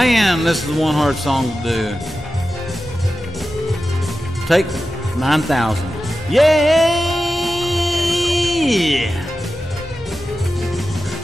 Man, this is the one hard song to do. Take 9,000. Yeah!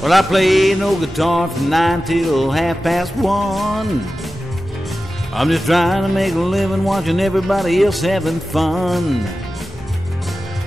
Well, I play no guitar from 9 till half past 1. I'm just trying to make a living watching everybody else having fun.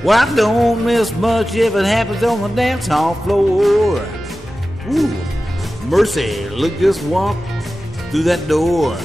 Well, I don't miss much if it happens on the dance hall floor. Ooh, mercy, look, just walk through that door.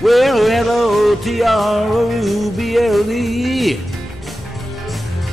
Well, L-O-T-R-O-U-B-L-E.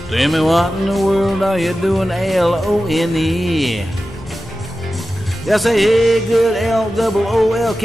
Tell me what in the world are you doing, L-O-N-E? Yeah, say, hey, good L-O-O-L-K-I-N-G.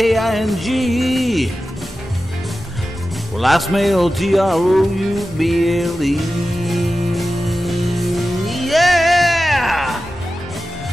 Well, I smell T-R-O-U-B-L-E.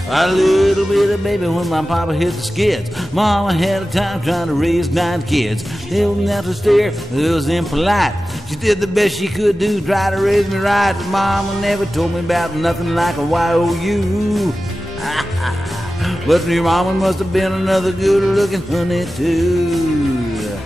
A little bit of baby when my papa hit the skids. Mama had a time trying to raise nine kids. They was out to stare, it was impolite. She did the best she could do, try to raise me right. Mama never told me about nothing like a Y-O-U. but your mama must have been another good-looking honey too.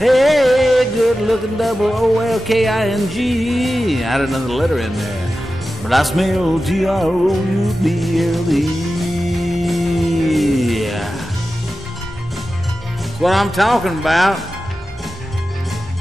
Hey, good-looking double O-L-K-I-N-G. I had another letter in there. But I smell T-R-O-U-B-L-E. That's what I'm talking about.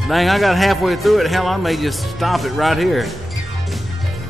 Dang, I got halfway through it. Hell, I may just stop it right here.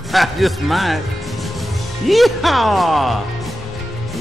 I just might. Yeehaw!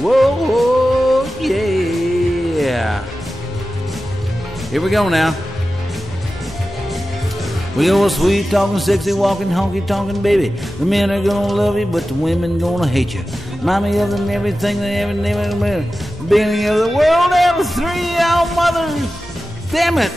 Whoa, yeah. Here we go now. We all sweet talking, sexy walking, honky tonking baby. The men are gonna love you, but the women gonna hate you. Mommy of them, everything they ever name beginning of the world, ever three oh, out mothers. Damn it!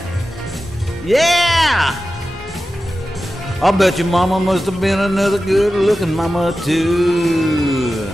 Yeah! I bet your mama must have been another good looking mama too.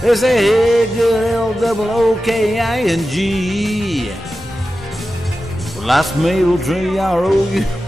They say, hey, good L double O K I N G. Well, I smell Trey R O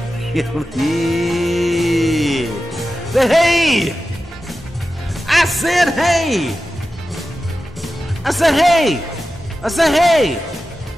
Say hey! I said hey! I said hey! I said hey!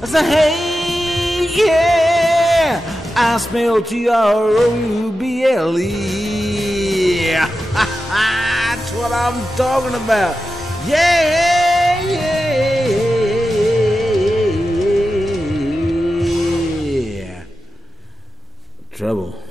I said hey! Yeah! I smell T R O U B L E. That's what I'm talking about. Yeah! Trouble.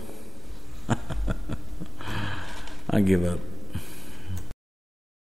I give up.